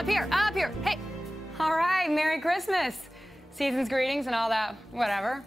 up here, up here. Hey. All right, Merry Christmas. Season's greetings and all that, whatever.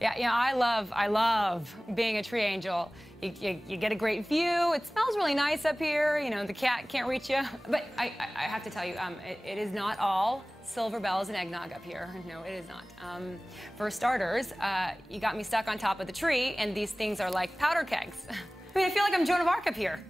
Yeah, you know, I love, I love being a tree angel. You, you, you, get a great view. It smells really nice up here. You know, the cat can't reach you. But I, I, have to tell you, um, it, it is not all silver bells and eggnog up here. No, it is not. Um, for starters, uh, you got me stuck on top of the tree, and these things are like powder kegs. I mean, I feel like I'm Joan of Arc up here.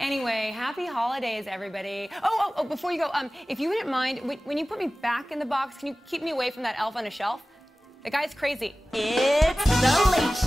Anyway, happy holidays, everybody. Oh, oh, oh, before you go, um, if you wouldn't mind, when you put me back in the box, can you keep me away from that elf on a shelf? The guy's crazy. It's The Late.